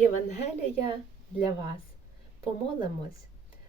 Євангелія для вас. Помолимось.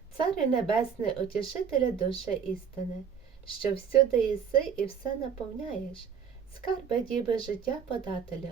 Царе Небесний, утішителю душі істини, що всюди єси і все наповняєш, скарби діби життя подателю,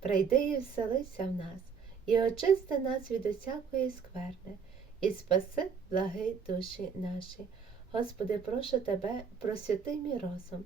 прийди і вселися в нас, і очисти нас від усякої скверни, і спаси благи душі наші. Господи, прошу Тебе, просвяти мій розум.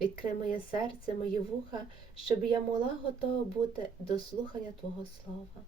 Відкрий моє серце, мої вуха, щоб я могла готова бути до слухання Твого Слова.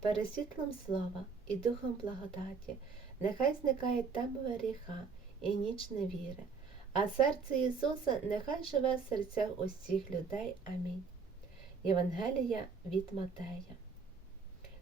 Пересвітлом слова і духом благодаті, нехай зникає темрява гріха і ніч невіри, а серце Ісуса нехай живе в серцях усіх людей. Амінь. Євангелія від Матея.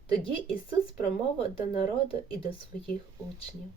Тоді Ісус промовив до народу і до своїх учнів.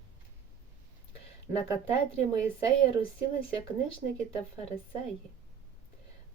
На катедрі Моїсея розсілися книжники та фарисеї.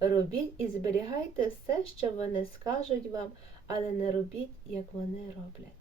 Робіть і зберігайте все, що вони скажуть вам, але не робіть, як вони роблять.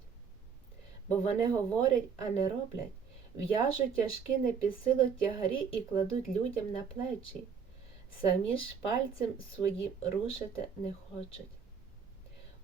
Бо вони говорять, а не роблять, в'яжуть тяжкі непісило тягарі і кладуть людям на плечі, самі ж пальцем своїм рушити не хочуть.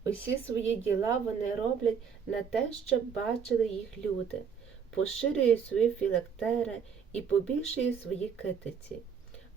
Усі свої діла вони роблять на те, щоб бачили їх люди, поширюють свої філактери і побільшують свої китиці,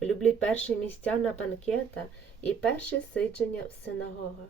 люблять перші місця на банкетах і перші сидження в синагогах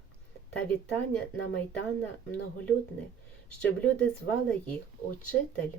та вітання на майданах многолюдних, щоб люди звали їх учителю.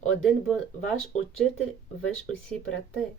Один бо ваш учитель, ви ж усі брати,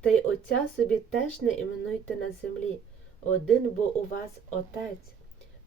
та й отця собі теж не іменуйте на землі, один бо у вас отець,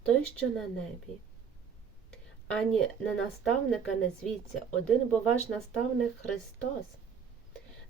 той, що на небі. Ані на наставника не звіться, один бо ваш наставник Христос.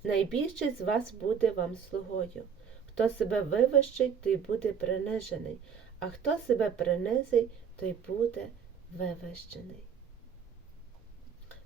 Найбільший з вас буде вам слугою. Хто себе вивищить, той буде принижений, а хто себе принизить, той буде вивищений.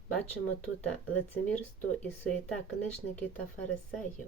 Бачимо тут лицемірство і суєта книжників та фарисеїв.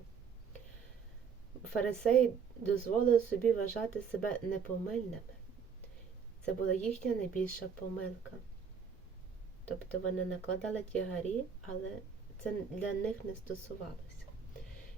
Фарисеї дозволили собі вважати себе непомильними. Це була їхня найбільша помилка. Тобто вони накладали тягарі, але це для них не стосувалося.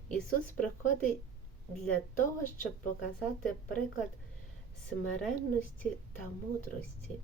Ісус приходить для того, щоб показати приклад смиренності та мудрості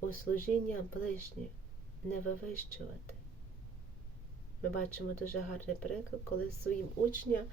у служіння ближніх, не вивищувати. Ми бачимо дуже гарний приклад, коли своїм учням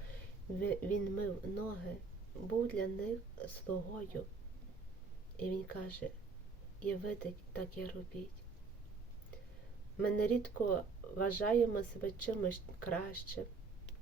він мив ноги, був для них слугою. І він каже, і ви так і робіть. Ми нерідко вважаємо себе чимось кращим,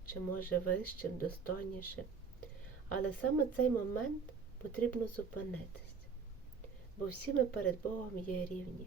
чи може вищим, достойнішим. Але саме цей момент потрібно зупинитись, бо всі ми перед Богом є рівні.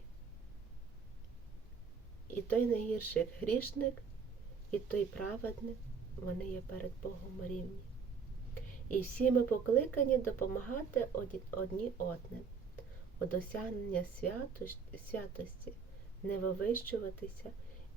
І той найгірший грішник, і той праведник, вони є перед Богом рівні. І всі ми покликані допомагати одні одним у досягнення святості, не вивищуватися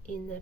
і не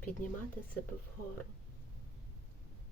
піднімати себе вгору.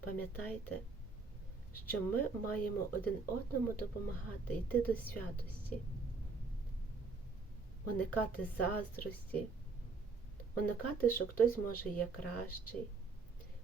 Пам'ятайте, що ми маємо один одному допомагати йти до святості, уникати заздрості, уникати, що хтось може є кращий.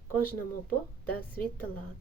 Кожному Бог дасть свій талант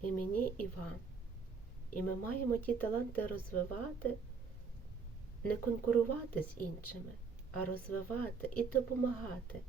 і мені, і вам. І ми маємо ті таланти розвивати, не конкурувати з іншими, а розвивати і допомагати.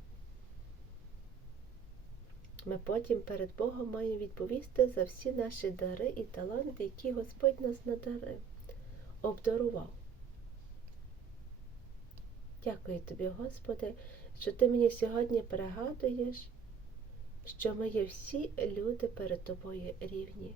Ми потім перед Богом маємо відповісти за всі наші дари і таланти, які Господь нас надарив, обдарував. Дякую тобі, Господи, що ти мені сьогодні пригадуєш, що ми є всі люди перед тобою рівні.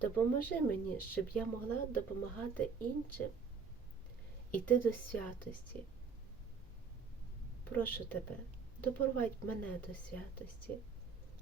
Допоможи мені, щоб я могла допомагати іншим іти до святості. Прошу тебе, допровадь мене до святості,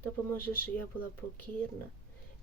допоможи, щоб я була покірна,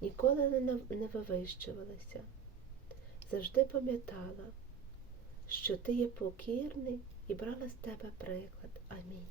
ніколи не вивищувалася, завжди пам'ятала, що ти є покірний і брала з тебе приклад. Амінь.